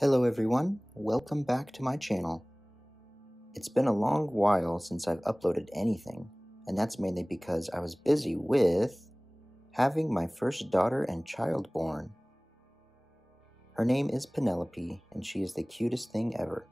Hello everyone, welcome back to my channel. It's been a long while since I've uploaded anything, and that's mainly because I was busy with having my first daughter and child born. Her name is Penelope, and she is the cutest thing ever.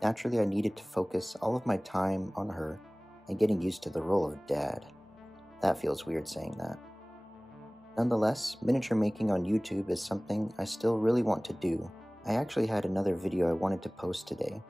Naturally, I needed to focus all of my time on her and getting used to the role of dad. That feels weird saying that. Nonetheless, miniature making on YouTube is something I still really want to do. I actually had another video I wanted to post today.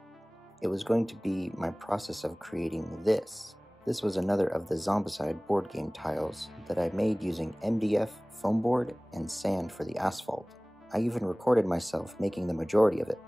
It was going to be my process of creating this. This was another of the Zombicide board game tiles that I made using MDF, foam board, and sand for the asphalt. I even recorded myself making the majority of it.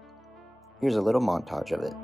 Here's a little montage of it.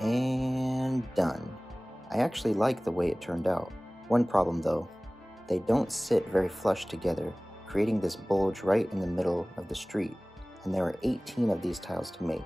And done. I actually like the way it turned out. One problem though, they don't sit very flush together, creating this bulge right in the middle of the street, and there are 18 of these tiles to make.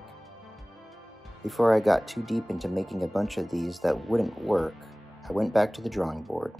Before I got too deep into making a bunch of these that wouldn't work, I went back to the drawing board.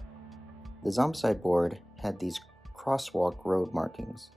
The Zombicide board had these crosswalk road markings,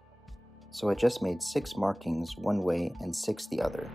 so I just made six markings one way and six the other.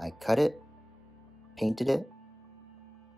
I cut it, painted it,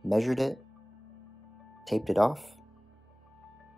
measured it, taped it off,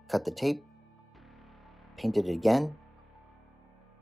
cut the tape, painted it again,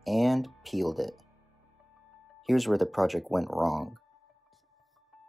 and peeled it. Here's where the project went wrong.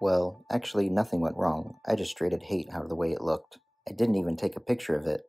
Well, actually, nothing went wrong. I just straight hate how the way it looked. I didn't even take a picture of it.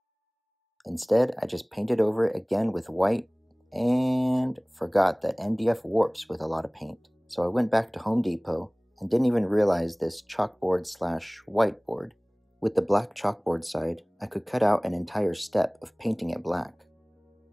Instead, I just painted over it again with white and forgot that MDF warps with a lot of paint. So I went back to Home Depot and didn't even realize this chalkboard slash whiteboard. With the black chalkboard side, I could cut out an entire step of painting it black.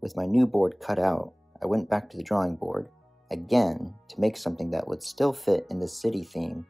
With my new board cut out, I went back to the drawing board, again, to make something that would still fit in the city theme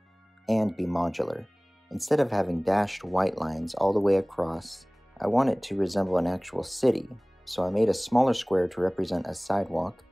and be modular. Instead of having dashed white lines all the way across, I want it to resemble an actual city, so I made a smaller square to represent a sidewalk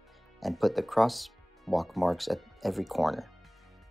and put the crosswalk marks at every corner.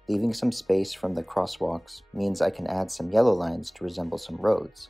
Leaving some space from the crosswalks means I can add some yellow lines to resemble some roads.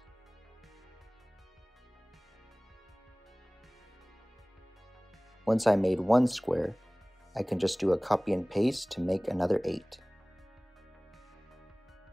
Once I made one square, I can just do a copy and paste to make another 8.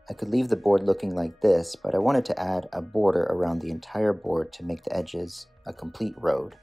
I could leave the board looking like this, but I wanted to add a border around the entire board to make the edges a complete road.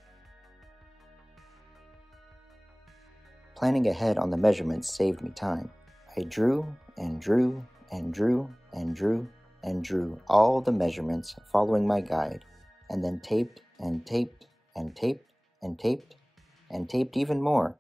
Planning ahead on the measurements saved me time. I drew and drew and drew and drew and drew all the measurements following my guide, and then taped and taped and taped and taped and taped even more.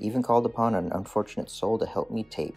Even called upon an unfortunate soul to help me tape,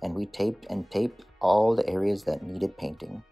and we taped and taped all the areas that needed painting.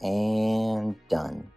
And done.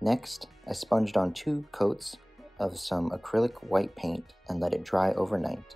Next, I sponged on two coats of some acrylic white paint and let it dry overnight.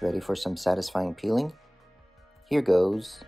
Ready for some satisfying peeling? Here goes.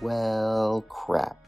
Well, crap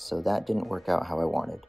so that didn't work out how I wanted.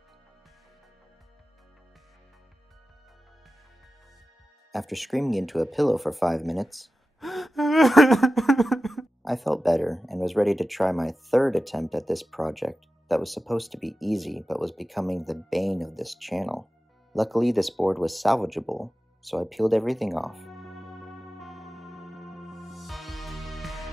After screaming into a pillow for five minutes, I felt better and was ready to try my third attempt at this project that was supposed to be easy but was becoming the bane of this channel. Luckily, this board was salvageable, so I peeled everything off.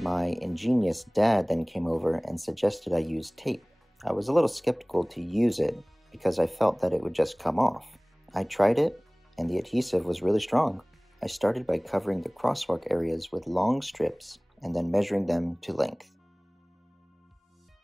My ingenious dad then came over and suggested I use tape. I was a little skeptical to use it because I felt that it would just come off. I tried it, and the adhesive was really strong. I started by covering the crosswalk areas with long strips and then measuring them to length.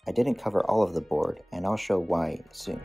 I didn't cover all of the board, and I'll show why soon.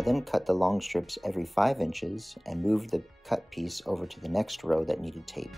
I then cut the long strips every 5 inches and moved the cut piece over to the next row that needed tape.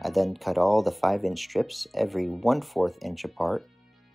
I then cut all the 5 inch strips every 1 4th inch apart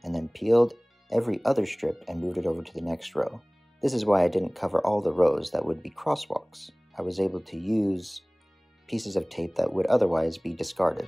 and then peeled every other strip and moved it over to the next row. This is why I didn't cover all the rows that would be crosswalks. I was able to use pieces of tape that would otherwise be discarded.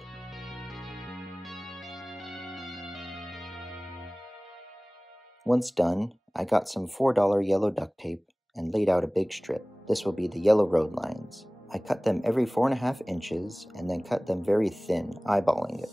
Once done, I got some $4 yellow duct tape and laid out a big strip. This will be the yellow road lines. I cut them every four and a half inches and then cut them very thin, eyeballing it.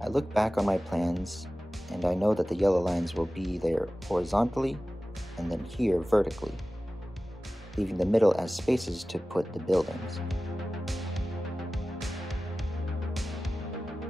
I look back on my plans and I know that the yellow lines will be there horizontally and then here vertically, leaving the middle as spaces to put the buildings.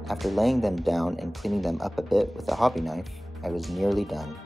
After laying them down and cleaning them up a bit with a hobby knife, I was nearly done.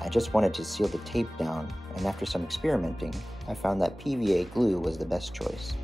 I just wanted to seal the tape down, and after some experimenting, I found that PVA glue was the best choice.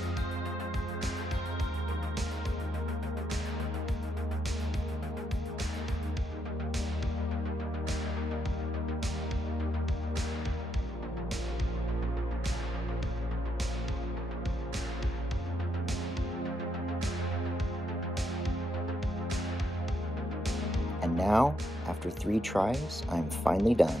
And now, after three tries, I'm finally done.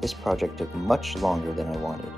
This project took much longer than I wanted.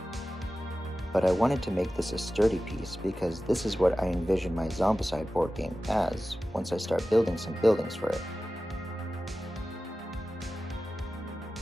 But I wanted to make this a sturdy piece because this is what I envision my Zombicide board game as once I start building some buildings for it.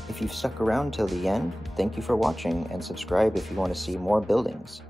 If you've stuck around till the end, thank you for watching and subscribe if you want to see more buildings.